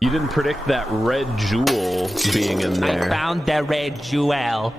You didn't predict that red jewel being in there. I found the red jewel.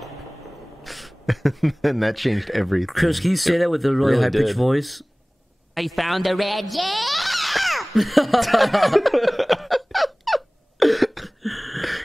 and that changed everything. Chris, can you say that with a really, Really high pitched voice? I found the red. Yeah.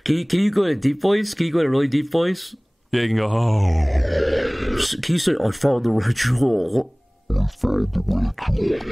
Can you can you go to deep voice? Can you go to really deep voice? Yeah, you can go, oh. S- Can you say I found the red jewel? I found the red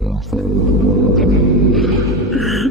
jewel?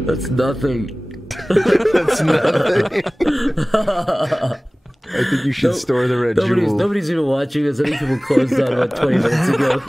That's nothing. That's nothing. I think you should No- store the red Nobody's jewel. nobody's even watching this. I think people closed down about 20 minutes ago.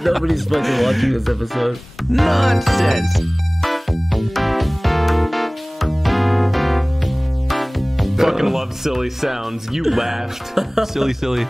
nobody's fucking watching this episode. Nonsense. Fucking love silly sounds. You laughed. silly, silly.